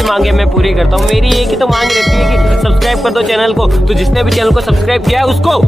सबकी मांगे मैं पूरी करता हूँ मेरी एक ही तो मांग रहती है कि सब्सक्राइब कर दो चैनल को तो जिसने भी चैनल को सब्सक्राइब किया है उसको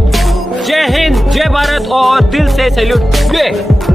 जय हिंद जय भारत और दिल से सैल्यूट ये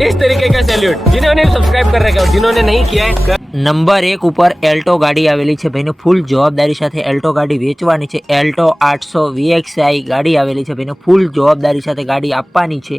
इस तरीके का सैल्यूट जिन्होंने सब्सक्राइब कर रखा है और जिन्होंने नहीं किया है નંબર એક ઉપર એલ્ટો ગાડી આવેલી છે ભાઈને ફૂલ જવાબદારી સાથે એલ્ટો ગાડી વેચવાની છે એલ્ટો આઠસો વીએક્સઆઈ ગાડી આવેલી છે ભાઈને ફૂલ જવાબદારી સાથે ગાડી આપવાની છે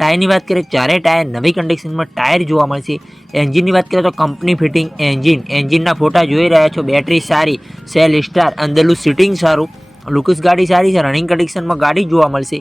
ટાયરની વાત કરીએ ચારે ટાયર નવી કન્ડિશનમાં ટાયર જોવા મળશે એન્જિનની વાત કરીએ તો કંપની ફિટિંગ એન્જિન એન્જિનના ફોટા જોઈ રહ્યા છો બેટરી સારી સેલ સ્ટાર અંદરનું સિટિંગ સારું લુકસ ગાડી સારી છે રનિંગ કન્ડિશનમાં ગાડી જોવા મળશે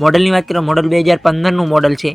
મોડલની વાત કરીએ, મોડલ બે હજાર પંદરનું મોડલ છે.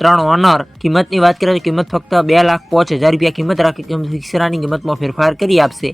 ત્રણ ઓનર, કિંમતની વાત કરીએ તો કિંમત ફક્ત બે લાખ પાંચ હજાર રૂપિયા કિંમત રાખી ફિક્સરાની કિંમતમાં ફેરફાર કરી આપશે.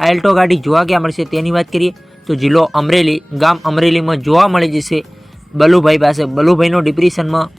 આ એલ્ટો ગાડી જોવા ક્યાં મળશે તેની વાત કરીએ, તો જિલ્લો અમરેલી, ગામ અમરેલીમાં જોવા મળી જશે. બલુભાઈ પાસે. બલુભાઈનો ડિપ્રેશનમાં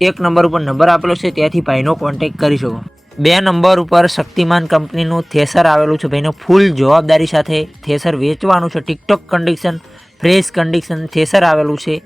એક નંબર ઉપર નંબર આપેલો છે, ત્યાંથી ભાઈનો કોન્ટેક કરી શકો. બે નંબર ઉપર શક્તિમાન કંપનીનું થેસર આવેલું છે ભાઈનો ફૂલ જવાબદારી સાથે થેસર વેચવાનું છે. Tiptop condition fresh condition thresher આવેલું છે.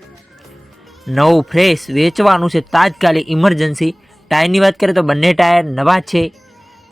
નવું ફ્રેશ વેચવાનું છે, તાત્કાલિક ઇમરજન્સી ટાયરની વાત કરીએ તો બંને ટાયર નવા છે.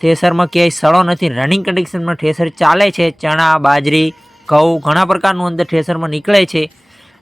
થેસરમાં ક્યાંય સડો નથી. રનિંગ કન્ડિશનમાં થેસર ચાલે છે. ચણા, બાજરી, ઘઉં, ઘણા પ્રકારનું અંદર થેસરમાં નીકળે છે.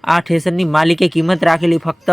આ ઠેસરની માલિકે કિંમત રાખેલી ફક્ત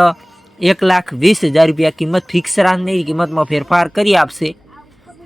એક લાખ વીસ હજાર રૂપિયા કિંમત ફિક્સ રાખની કિંમતમાં ફેરફાર કરી આપશે.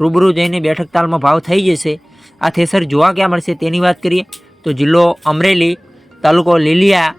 રૂબરૂ જઈને બેઠક તાલમાં ભાવ થઈ જશે. આ થેસર જોવા ક્યાં મળશે તેની વાત કરીએ તો જિલ્લો અમરેલી, તાલુકો લીલિયા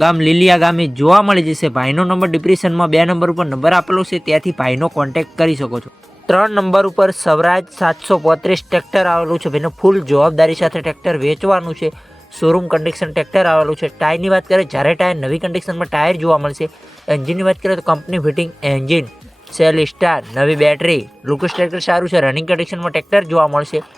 ગામ લીલિયા ગામે જોવા મળી જશે. ભાઈનો નંબર ડિપ્રેશનમાં બે નંબર ઉપર નંબર આપેલો છે, ત્યાંથી ભાઈનો કોન્ટેક્ટ કરી શકો છો. ત્રણ નંબર ઉપર સ્વરાજ સાતસો પોત્રીસ ટ્રેક્ટર આવેલું છે. ભાઈનો ફૂલ જવાબદારી સાથે ટ્રેક્ટર વેચવાનું છે. શોરૂમ કન્ડિશન ટ્રેક્ટર આવેલું છે. ટાયરની વાત કરીએ, જ્યારે ટાયર નવી કન્ડિશનમાં ટાયર જોવા મળશે એન્જિનની વાત કરીએ તો company fitting engine self start નવી બેટરી લુકસ ટ્રેક્ટર સારું છે. રનિંગ કન્ડિશનમાં ટ્રેક્ટર જોવા મળશે.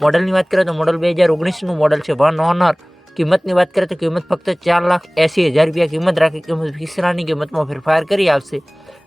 મોડલની વાત કરીએ તો મોડલ બે હજાર ઓગણીસનું મોડલ છે. વન ઓનર કિંમતની વાત કરીએ તો કિંમત ફક્ત ચાર લાખ એંસી હજાર રૂપિયા કિંમત રાખી, કિંમત ફિક્સરાની કિંમતમાં ફેરફાર કરી આવશે.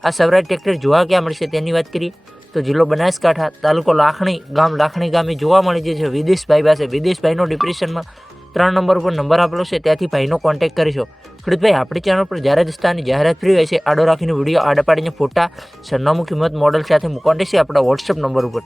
આ સવરાજ ટ્રેક્ટર જોવા ક્યાં મળશે તેની વાત કરીએ તો જિલ્લો બનાસકાંઠા તાલુકો લાખણી ગામ, લાખણી ગામે જોવા મળી છે. વિદેશભાઈ પાસે વિદેશભાઈનો ડિપ્રેશનમાં ત્રણ નંબર ઉપર નંબર આપેલો છે, ત્યાંથી ભાઈનો કોન્ટેક્ટ કરીશો. ખેડૂતભાઈ આપણી ચેનલ પર જ્યારે દસ્તાની જાહેરાત ફ્રી હોય છે, આડો રાખીને વીડિયો આડા પાડીને ફોટા સરનામું કિંમત મોડલ સાથે મૂકવા છે આપણા વોટ્સઅપ નંબર ઉપર.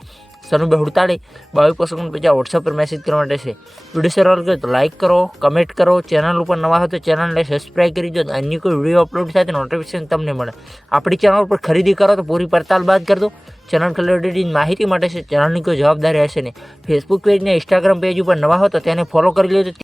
સનુબે હુડતાળી બાવીસ પસંદ પછી વોટ્સઅપ પર મેસેજ કરવા માટે છે. વીડિયો સરળ કરો તો લાઇક કરો કમેન્ટ કરો ચેનલ ઉપર નવા હોય તો ચેનલને સબસ્ક્રાઈબ કરી દો અન્ય કોઈ વીડિયો અપલોડ થાય તો નોટિફિકેશન તમને મળે. આપણી ચેનલ પર ખરીદી કરો તો પૂરી પડતાલ બાદ કરી દો. ચેનલ ક્લિયરિટીની માહિતી માટે છે ચેનલની કોઈ જવાબદારી હશે નહીં. ફેસબુક પેજ ને ઇન્સ્ટાગ્રામ પેજ ઉપર નવા હો તો તેને ફોલો કરી લેજો.